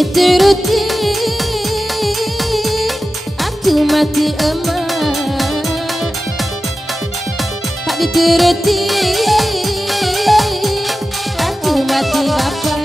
dituruti aku mati emak tak dituruti aku mati apa?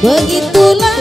Begitulah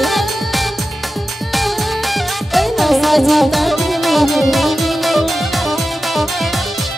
rasa cintaku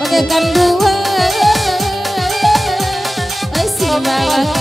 bagaikan dua si malakama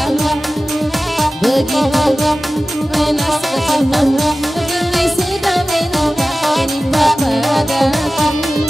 Thank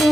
you.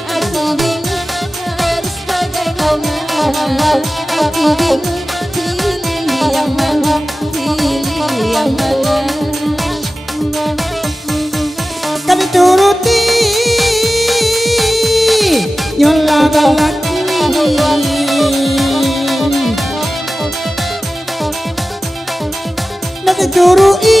Nasi curui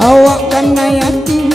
awak kan yatim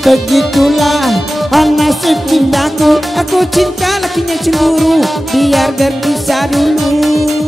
begitulah nasib cintaku aku cinta lakinya cemburu. Biar berpisah dulu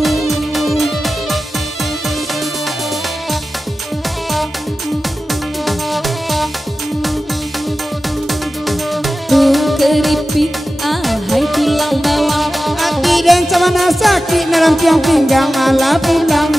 sakit dalam tiang pinggang malah pulang.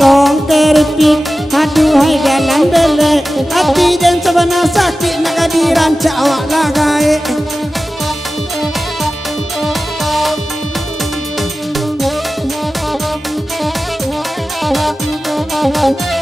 Tong keripik aduhai jalan belek. Hati dan sama sakit nak hadiran awak lagai Tung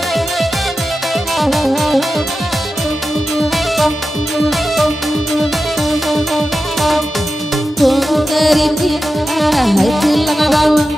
keripik ahai tulang bawang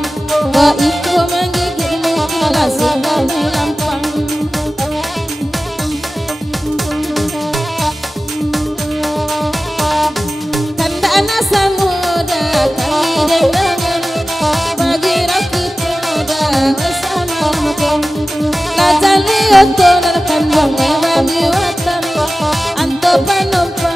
Kau itu menggigitmu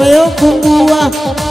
sangka Jepayo kumbua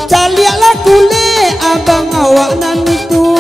Caliaklah kule abang awak nan itu.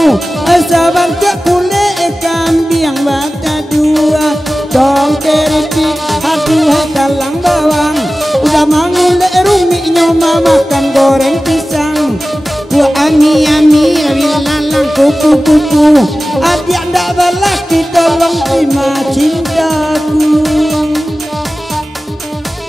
Sabar ke kule kambing bata dua. Dong keripik aduh talang bawang. Udah mangule rumi nyo makan goreng pisang. Ku ami ami lalang kupu kupu Adik ndak balas tolong terima cintaku.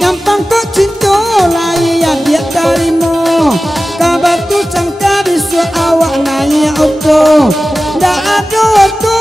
Nyampang kok cinta lai adik tarimo Kabar tu sangka bisu awak naik auto Ndak ada auto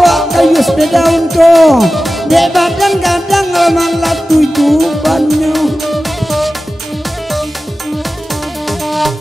awak kayu sepeda unto Dek badan kadang malah tujuannya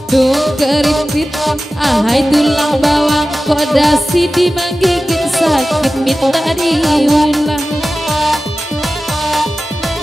Tung keripit. Ahai tulang bawang Kok dasi dimanggigit sakit minta diulang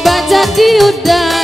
Baca diudah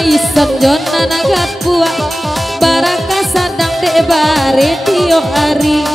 isap jona naga puak Baraka sadang dek bare tio hari.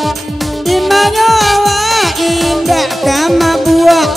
Imanyo awak indah kama buah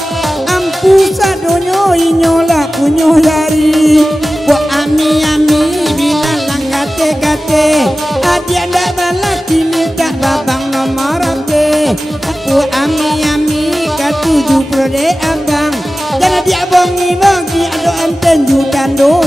Ampu sadonyo inyola kunyo yari Wa ami ami bila langgate gate Adi anda balak kini tak babang nomor ate Aku ami ami katuju prode abang Dan dia bongi bongi ado anten judan do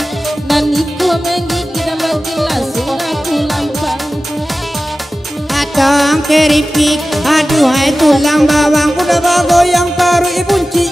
Aduh hai tulang bawang Udah bagoyang paru ibunci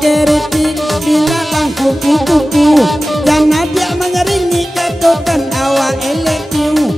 Bila lang kuku-kuku Jangan dia mengeringi katokan awak elekiu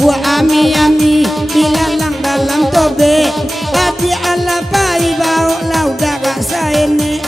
Buat ami-ami bila lang dalam tobe. Hati ala pai bau lau daga saene.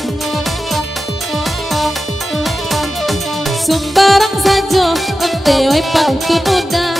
Sembarang saja Onte oi pantun udah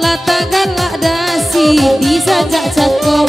Latagan lak dasi Bisa jak cakong